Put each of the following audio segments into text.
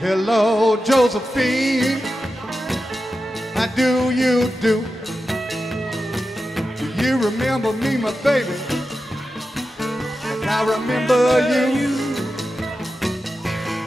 Hello, Josephine. How do you do? Do you remember me, my baby? I remember you.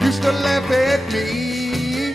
Used to laugh at me.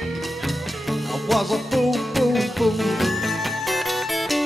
I was a fool, fool, fool.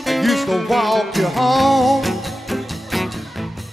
I used to walk you home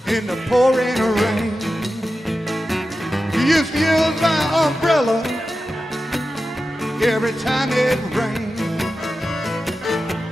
in the pouring rain. You used to use my umbrella every time it rained.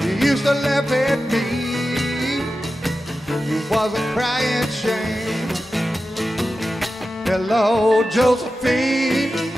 You used to laugh at me. You wasn't crying shame. Hello, Josephine.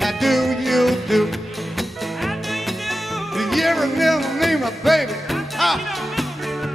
How do you do? Do you remember me, my baby? Ah,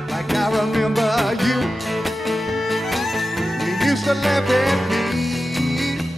like I remember you. You used to laugh at me.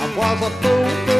I was a fool.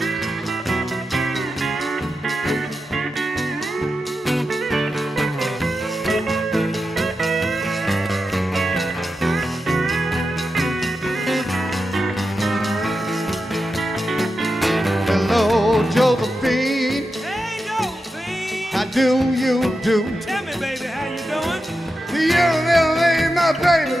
You do? Tell me, baby, how you doing? Do you remember me, my baby?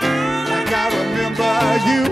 Oh, like I remember you.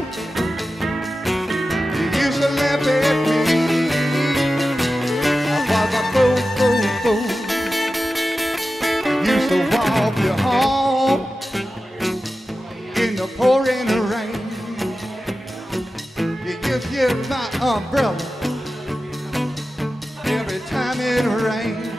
You used to laugh at me. I was a fool, fool, fool. Used to walk you home in the pouring rain. You used to use my umbrella every time it rained.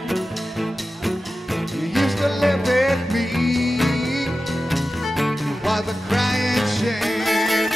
You used to laugh at me. Was a crying shame.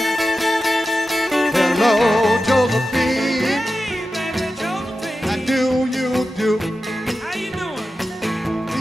Hello, Josephine. Hey, baby, Josephine. How do you do? How you doing?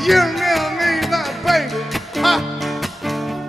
You remember me, my baby? Huh?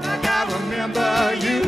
Like I remember you.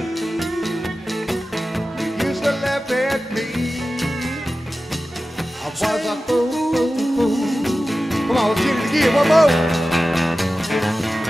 You used to laugh at me. I was a fool, fool, fool. Come on, let's get it again. One more. Thank you.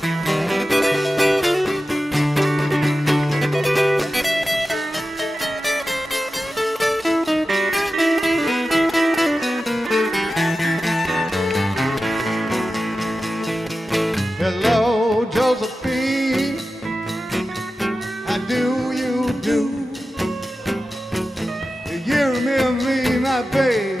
You remember me, my baby?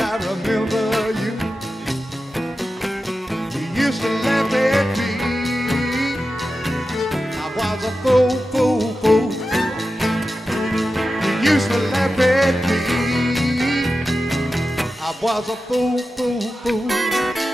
I remember you. You used to laugh at me. I was a fool, fool, fool. You used to laugh at me. I was a fool, fool, fool.